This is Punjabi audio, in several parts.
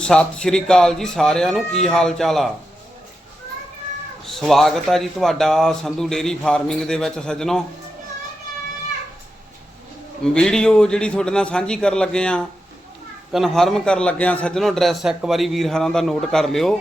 ਸਤਿ ਸ਼੍ਰੀ ਅਕਾਲ ਜੀ ਸਾਰਿਆਂ ਨੂੰ, ਕੀ ਹਾਲ ਚਾਲ ਆ? ਸਵਾਗਤ ਆ ਜੀ ਤੁਹਾਡਾ ਸੰਧੂ ਡੇਰੀ ਫਾਰਮਿੰਗ ਦੇ ਵਿੱਚ ਸੱਜਣੋ। ਵੀਡੀਓ ਜਿਹੜੀ ਤੁਹਾਡੇ ਨਾਲ ਸਾਂਝੀ ਕਰਨ ਲੱਗੇ ਆ, ਕਨਫਰਮ ਕਰਨ ਲੱਗੇ ਆ, ਸੱਜਣੋ, ਐਡਰੈਸ ਇੱਕ ਵਾਰੀ ਵੀਰ ਹਰਾਂ ਦਾ ਨੋਟ ਕਰ ਲਿਓ।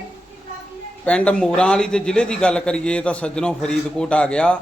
ਪਿੰਡ ਮੋਰਾਂ ਵਾਲੀ ਤੇ ਜ਼ਿਲ੍ਹੇ ਦੀ ਗੱਲ ਕਰੀਏ ਤਾਂ ਸੱਜਣੋ ਫਰੀਦਕੋਟ ਆ ਗਿਆ।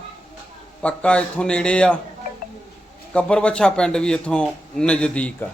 ਪੱਕਾ ਇੱਥੋਂ ਨੇੜੇ ਆ। ਕੱਬਰ ਬੱਛਾ ਪਿੰਡ ਵੀ ਇੱਥੋਂ ਨਜ਼ਦੀਕ ਆ।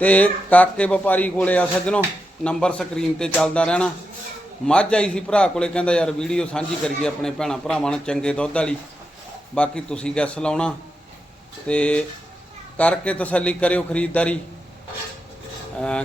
ਤੇ ਕਾਕੇ ਵਪਾਰੀ ਕੋਲੇ ਆ ਸੱਜਣੋ ਨੰਬਰ ਸਕਰੀਨ ਤੇ ਚੱਲਦਾ ਰਹਿਣਾ। ਮੱਝ ਆਈ ਸੀ ਭਰਾ ਕੋਲੇ ਕਹਿੰਦਾ ਯਾਰ ਵੀਡੀਓ ਸਾਂਝੀ ਕਰੀਏ ਆਪਣੇ ਭੈਣਾ ਭਰਾਵਾਂ ਨਾਲ ਚੰਗੇ ਦੁੱਧ ਵਾਲੀ। ਬਾਕੀ ਤੁਸੀਂ ਗੈਸ ਲਾਉਣਾ ਤੇ ਕਰਕੇ ਤਸੱਲੀ ਕਰਿਓ ਖਰੀਦਦਾਰੀ।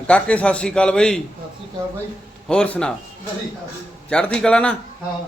ਕਾਕੇ ਸਤਿ ਸ਼੍ਰੀ ਅਕਾਲ ਬਈ। ਸਤਿ ਸ਼੍ਰੀ ਅਕਾਲ ਬਾਈ। ਹੋਰ ਸੁਣਾ? ਵਧੀਆ ਚੜ੍ਹਦੀ ਕਲਾ ਨਾ? ਹਾਂ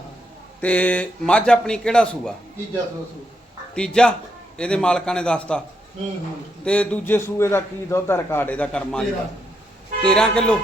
ਤੇ ਮੱਝ ਆਪਣੀ ਕਿਹੜਾ ਸੂਆ? ਤੀਜਾ ਸੋਸੂ ਤੀਜਾ? ਇਹਦੇ ਮਾਲਕਾਂ ਨੇ ਦੱਸਤਾ। ਹੂੰ ਹੂੰ। ਤੇ ਦੂਜੇ ਸੂਏ ਦਾ ਕੀ ਦੁੱਧ ਦਾ ਰਿਕਾਰਡ ਇਹਦਾ ਕਰਮਾਂ ਦੀ ਦਾ। 13 ਕਿਲੋ?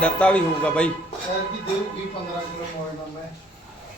ਦਿੱਤਾ ਵੀ ਹੋਊਗਾ ਬਾਈ। ਐਰ ਕੀ ਦੇਊਗੀ 15 ਕਿਲੋ ਮੋੜ ਦਾ ਮੈਂ।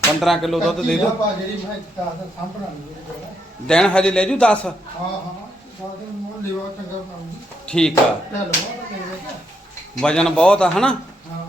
15 ਕਿਲੋ ਦੁੱਧ ਦੇ ਦੋ ਜਿਹੜੀ ਮੈਂ ਸਾਂਭਣਾ ਨਹੀਂ ਦਿਨ ਹਜੇ ਲੈ ਜੂ 10 ਹਾਂ ਹਾਂ। ਸਾਡੇ ਮੋੜ ਲਿਵਾ ਚੰਗਾ ਬਣਾਉਂਗੀ। ਠੀਕ ਆ। ਚੱਲ ਮੋੜ ਵਜਨ ਬਹੁਤ ਆ ਹਨਾ? ਹਾਂ।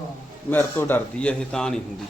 ਮੇਰੇ ਤੋਂ ਡਰਦੀ ਆ ਇਹ ਤਾਂ ਨਹੀਂ ਹੁੰਦੀ।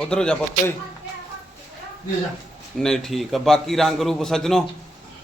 ਉਧਰੋਂ ਜਾ ਪੁੱਤ ਓਏ। ਦੇ ਜਾ। ਨਹੀਂ ਠੀਕ ਆ। ਬਾਕੀ ਰੰਗ ਰੂਪ ਸੱਜਣੋ।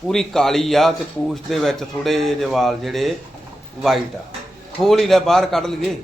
ਪੂਰੀ ਕਾਲੀ ਆ ਤੇ ਪੂਛ ਦੇ ਵਿੱਚ ਥੋੜੇ ਜਿਹੇ ਵਾਲ ਜਿਹੜੇ ਵਾਈਟ ਆ। ਖੋਲ ਹੀ ਲੈ ਬਾਹਰ ਕੱਢ ਲਈਏ।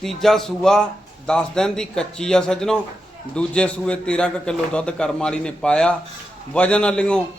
ਤੀਜਾ ਸੂਆ 10 ਦਿਨ ਦੀ ਕੱਚੀ ਆ ਸੱਜਣੋ। ਦੂਜੇ ਸੂਏ 13 ਕੁ ਕਿਲੋ ਦੁੱਧ ਕਰਮ ਵਾਲੀ ਨੇ ਪਾਇਆ। ਵਜਨ ਵਾਲੀਓ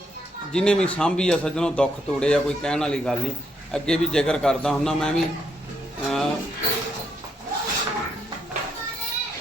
ਜਿਹਨੇ ਵੀ ਸਾਂਭੀ ਆ ਸੱਜਣੋ ਦੁੱਖ ਤੋੜੇ ਆ ਕੋਈ ਕਹਿਣ ਵਾਲੀ ਗੱਲ ਨਹੀਂ। ਅੱਗੇ ਵੀ ਜ਼ਿਕਰ ਕਰਦਾ ਹੁੰਦਾ ਮੈਂ ਵੀ ਅਹ,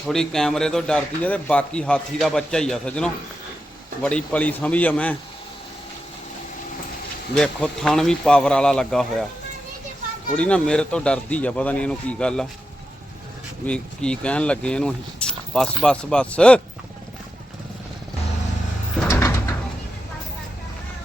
ਥੋੜੀ ਕੈਮਰੇ ਤੋਂ ਡਰਦੀ ਆ ਤੇ ਬਾਕੀ ਹਾਥੀ ਦਾ ਬੱਚਾ ਹੀ ਆ ਸੱਜਣੋ। ਬੜੀ ਪਲੀ ਸਮਝੀ ਆ ਮੈਂ। ਵੇਖੋ, ਥਣ ਵੀ ਪਾਵਰ ਵਾਲਾ ਲੱਗਾ ਹੋਇਆ। ਥੋੜੀ ਨਾ ਮੇਰੇ ਤੋਂ ਡਰਦੀ ਆ, ਪਤਾ ਨਹੀਂ ਇਹਨੂੰ ਕੀ ਗੱਲ ਆ। ਵੀ ਕੀ ਕਹਿਣ ਲੱਗੇ ਇਹਨੂੰ ਅਸੀਂ। ਬਸ ਬਸ ਬਸ।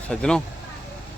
ਸੱਜਣੋ,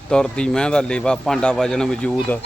ਤੁਰਦੀ ਮੈਂ ਦਾ ਲੇਵਾ ਭਾਂਡਾ ਵਜਨ ਵਜੂਦ।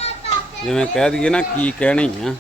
ਜਿਵੇਂ ਕਹਿ ਦਈਏ ਨਾ ਕੀ ਕਹਿਣੀ ਆ।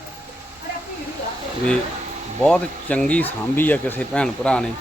ਵੀ ਬਹੁਤ ਚੰਗੀ ਸਾਂਭੀ ਆ ਕਿਸੇ ਭੈਣ ਭਰਾ ਨੇ।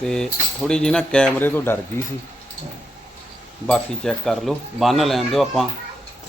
ਤੇ ਥੋੜੀ ਜੀ ਨਾ ਕੈਮਰੇ ਤੋਂ ਡਰ ਗਈ ਸੀ। ਬਾਕੀ ਚੈੱਕ ਕਰ ਲਓ। ਬੰਨ ਲੈਣ ਦਿਓ ਆਪਾਂ।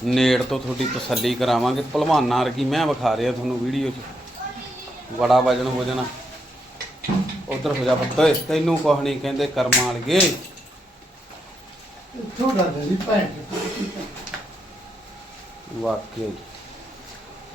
ਨੇੜ ਤੋਂ ਤੁਹਾਡੀ ਤਸੱਲੀ ਕਰਾਵਾਂਗੇ। ਭਲਵਾਨਾਂ ਵਰਗੀ ਮੈਂ ਵਿਖਾ ਰਿਹਾ ਤੁਹਾਨੂੰ ਵੀਡੀਓ 'ਚ। ਬੜਾ ਵਜਨ ਹੋ ਜਾਣਾ। ਉਧਰ ਹੋ ਜਾ ਪੁੱਤ ਓਏ ਤੈਨੂੰ ਕੁਛ ਨਹੀਂ ਕਹਿੰਦੇ ਕਰਮਾਂ ਵਾਲੀਏ। ਡਰ ਜੀ। ਭੈਣ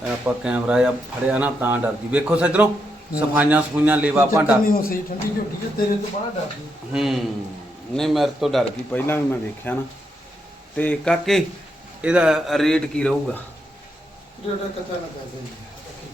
ਇਹ ਆਪਾਂ ਕੈਮਰਾ ਆ ਫੜਿਆ ਨਾ ਤਾਂ ਡਰਦੀ। ਵੇਖੋ ਸੱਜਣੋ ਸਫਾਈਆਂ ਸਫੂਈਆਂ ਲੇਵਾ ਭਾਂਡਾ। ਨਹੀਂ ਹੋ ਸਹੀ ਠੰਡੀ ਝੋਟੀ ਤੇਰੇ ਤੋਂ ਬੜਾ ਡਰਦੀ। ਹੂੰ। ਨਹੀਂ ਮੇਰੇ ਤੋਂ ਡਰ ਗਈ। ਪਹਿਲਾਂ ਵੀ ਮੈਂ ਵੇਖਿਆ ਨਾ। ਤੇ ਕਾਕੇ ਇਹਦਾ ਰੇਟ ਕੀ ਰਹੂਗਾ? ਜਿਹੜਾ ਕਥਾ ਨਾ ਕਰ ਦੇ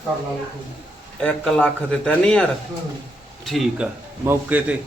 ਕਰ ਲਾਂਗੇ ਕੋਈ 1 ਲੱਖ ਤੇ 3000 ਹਾਂ। ਠੀਕ ਆ ਮੌਕੇ ਤੇ।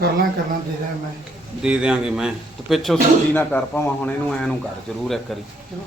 ਕਰਨਾ ਕਰਨਾ ਦੇ ਰਿਹਾ ਮੈਂ। ਦੇ ਦਿਆਂਗੇ ਮੈਂ। ਤੇ ਪਿੱਛੋਂ ਸੂਟੀ ਨਾ ਕਰ ਪਾਵਾਂ ਹੁਣ ਇਹਨੂੰ ਐ ਨੂੰ ਕਰ ਜ਼ਰੂਰ ਇੱਕ ਵਾਰੀ। ਚਲੋ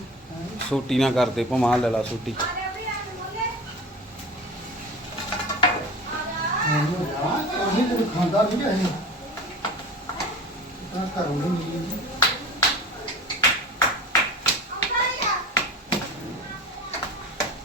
ਸੂਟੀ ਨਾ ਕਰਦੇ ਭਮਾ ਲੈ ਲਾ ਸੂਟੀ। ਉਹਨੇ ਤੈਨੂੰ ਖਾਂਦਾ ਨਹੀਂ ਹੈ ਤਾਂ ਕਰੂੰਗਾ ਨਹੀਂ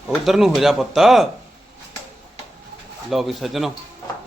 ਉਧਰ ਨੂੰ ਹੋ ਜਾ ਪੁੱਤ। ਲਓ ਵੀ ਸੱਜਣੋ,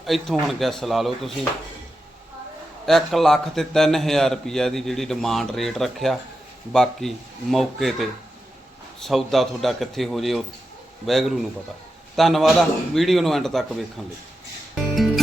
ਇੱਥੋਂ ਹੁਣ ਗੈਸ ਲਾ ਲਓ ਤੁਸੀਂ। 1 ਲੱਖ ਤੇ 3000 ਰੁਪਈਆ ਦੀ ਜਿਹੜੀ ਡਿਮਾਂਡ ਰੇਟ ਰੱਖਿਆ, ਬਾਕੀ ਮੌਕੇ ਤੇ ਸੌਦਾ ਤੁਹਾਡਾ ਕਿੱਥੇ ਹੋ ਜੇ ਉਹ ਵੈਗਰੂ ਨੂੰ ਪਤਾ। ਧੰਨਵਾਦ ਆ, ਵੀਡੀਓ ਨੂੰ ਐਂਡ ਤੱਕ ਵੇਖਣ ਲਈ।